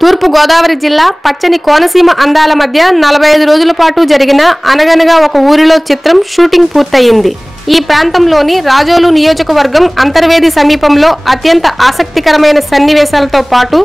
తూర్పుగోదావరి జిల్లా పచ్చని కోనసీమ అందాల మధ్య నలభై ఐదు రోజుల పాటు జరిగిన అనగనగా ఒక ఊరిలో చిత్రం షూటింగ్ పూర్తయింది. ఈ ప్రాంతంలోని రాజోలు నియోజకవర్గం అంతర్వేది సమీపంలో అత్యంత ఆసక్తికరమైన సన్నివేశాలతో పాటు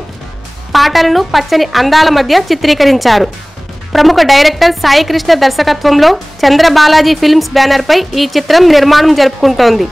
పాటలను పచ్చని అందాల మధ్య చిత్రీకరించారు. ప్రముఖ డైరెక్టర్ సాయికృష్ణ దర్శకత్వంలో చంద్రబాలాజీ ఫిల్మ్స్ బ్యానర్పై ఈ చిత్రం నిర్మాణం జరుపుకుంటోంది.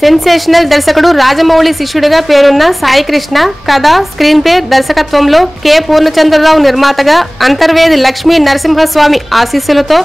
సెన్సేషనల్ దర్శకుడు రాజమౌళి శిష్యుడిగా పేరున్న సాయికృష్ణ కథ స్క్రీన్ ప్లే దర్శకత్వంలో కె. పూర్ణచంద్రరావు నిర్మాతగా అంతర్వేది లక్ష్మీ నరసింహస్వామి ఆశీస్సులతో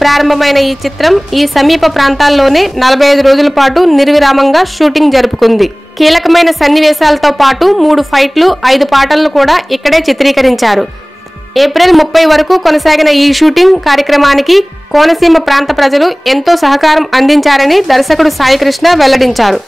ప్రారంభమైన ఈ చిత్రం ఈ సమీప ప్రాంతాల్లోనే నలభై ఐదు రోజుల పాటు నిర్విరామంగా షూటింగ్ జరుపుకుంది. కీలకమైన సన్నివేశాలతో పాటు మూడు ఫైట్లు ఐదు పాటలను కూడా ఇక్కడే చిత్రీకరించారు. ఏప్రిల్ ముప్పై వరకు కొనసాగిన ఈ షూటింగ్ కార్యక్రమానికి కోనసీమ ప్రాంత ప్రజలు ఎంతో సహకారం అందించారని దర్శకుడు సాయికృష్ణ వెల్లడించారు.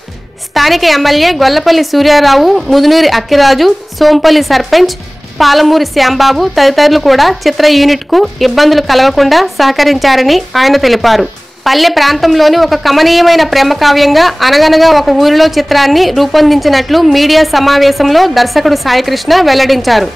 స్థానిక ఎమ్మెల్యే గొల్లపల్లి సూర్యారావు ముదునూరి అక్కిరాజు సోంపల్లి సర్పంచ్ పాలమూరి శ్యాంబాబు తదితరులు కూడా చిత్ర యూనిట్కు ఇబ్బందులు కలగకుండా సహకరించారని ఆయన తెలిపారు. పల్లె ప్రాంతంలోని ఒక కమనీయమైన ప్రేమ కావ్యంగా అనగనగా ఒక ఊరిలో చిత్రాన్ని రూపొందించినట్లు మీడియా సమావేశంలో దర్శకుడు సాయికృష్ణ వెల్లడించారు.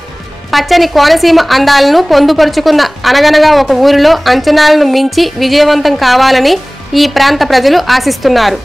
పచ్చని కోనసీమ అందాలను పొందుపరుచుకున్న అనగనగా ఒక ఊరిలో అంచనాలను మించి విజయవంతం కావాలని ఈ ప్రాంత ప్రజలు ఆశిస్తున్నారు.